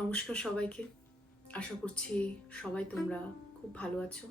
নমস্কার সবাইকে। আশা করছি সবাই তোমরা খুব ভালো আছো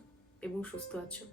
এবং সুস্থ আছো।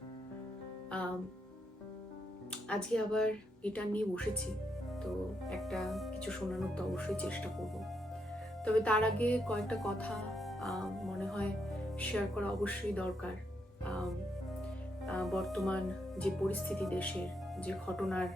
আজকে আবার গিটার নিয়ে বসেছি, তো একটা কিছু শোনানোর তো অবশ্যই চেষ্টা করব। তবে তার আগে কয়েকটা কথা মনে হয় শেয়ার করা অবশ্যই দরকার। বর্তমান যে পরিস্থিতি দেশের, যে ঘটনার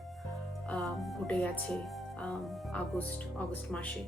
ঘটে গেছে আগস্ট আগস্ট মাসে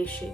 দেশে।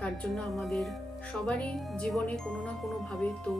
তার জন্য আমাদের সবারই জীবনে কোনো না কোনোভাবে তো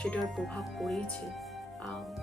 সেটার প্রভাব পড়েইছে।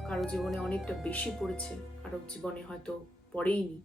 কারও জীবনে অনেকটা বেশি পড়েছে, কারও জীবনে হয়তো পড়েইনি।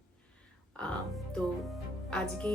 তো আজকে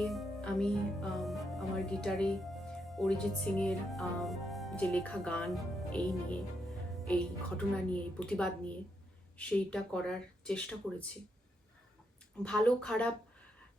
আমি আমার গিটারে অরিজিৎ সিংয়ের যে লেখা গান, এই নিয়ে, এই ঘটনা নিয়ে প্রতিবাদ নিয়ে, সেইটা করার চেষ্টা করেছি। ভালো খারাপ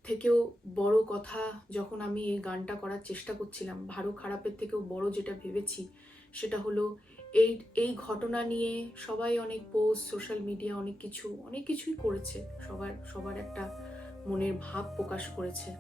থেকেও বড় কথা যখন আমি এই গানটা করার চেষ্টা করছিলাম ভালো খারাপের থেকেও বড় যেটা ভেবেছি সেটা হলো এই এই ঘটনা নিয়ে সবাই অনেক পোস্ট সোশ্যাল মিডিয়া অনেক কিছু, অনেক কিছুই করেছে। সবার সবার একটা মনের ভাব প্রকাশ করেছে।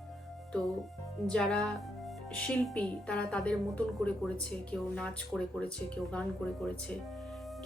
তো যারা শিল্পী, তারা তাদের মতন করে করেছে, কেউ নাচ করে করেছে, কেউ গান করে করেছে,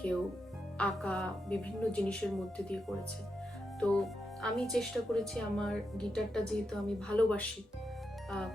কেউ আঁকা বিভিন্ন জিনিসের মধ্যে দিয়ে করেছে। তো আমি চেষ্টা করেছি আমার গিটারটা যেহেতু আমি ভালোবাসি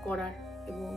করার এবং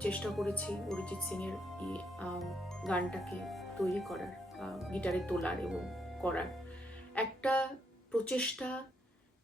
চেষ্টা করেছি অরিজিৎ সিং এর এই গানটাকে তৈরি করার গিটারে তোলার এবং করার। একটা প্রচেষ্টা,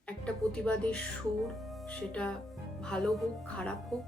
একটা প্রতিবাদের সুর সেটা ভালো হোক, খারাপ হোক,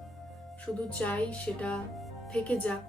শুধু চাই সেটা থেকে যাক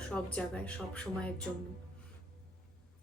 সব জায়গায়, সব সময়ের জন্য।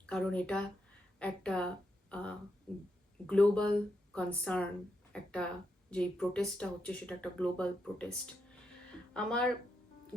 কারণ এটা একটা গ্লোবাল কনসার্ন একটা যেই প্রোটেস্টটা হচ্ছে সেটা একটা গ্লোবাল প্রোটেস্ট আমার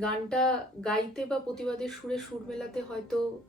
গানটা গাইতে বা প্রতিবাদের সুরে সুর মেলাতে হয়তো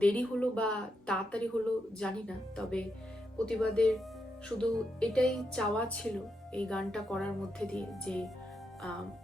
দেরি হলো বা তাড়াতাড়ি হলো জানি না, তবে প্রতিবাদের শুধু এটাই চাওয়া ছিল এই গানটা করার মধ্যে দিয়ে যে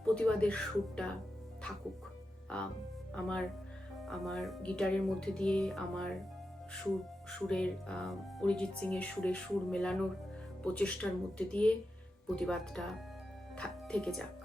প্রতিবাদের সুরটা থাকুক। আমার আমার গিটারের মধ্যে দিয়ে আমার সুর, সুরের অরিজিৎ সিং এর সুরে সুর মেলানোর প্রচেষ্টার মধ্যে দিয়ে প্রতিবাদটা থেকে যাক।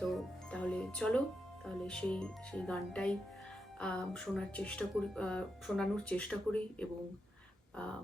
তো তাহলে চলো, তাহলে সেই সেই গানটাই শোনার চেষ্টা করি শোনানোর চেষ্টা করি এবং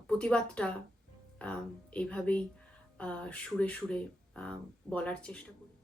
প্রতিবাদটা এইভাবেই সুরে সুরে বলার চেষ্টা করি।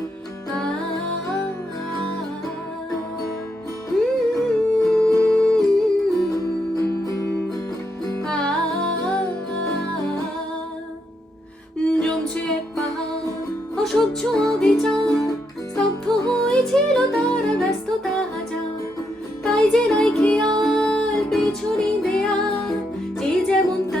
তাই যে নাই খেয়াল পেছনে দেয়াল যে যেমন তা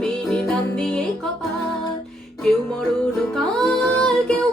মেনে কেউ মরণ কাল কেউ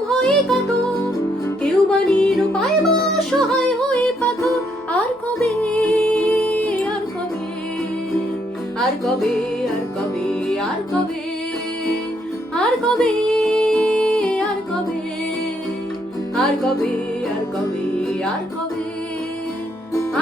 কেউ বাণীর পায় হয়ে আর কবে আর কবে আর কবে আর কবে আর কবে আর কবে আর কবে আর কবে আর কবে আর কবে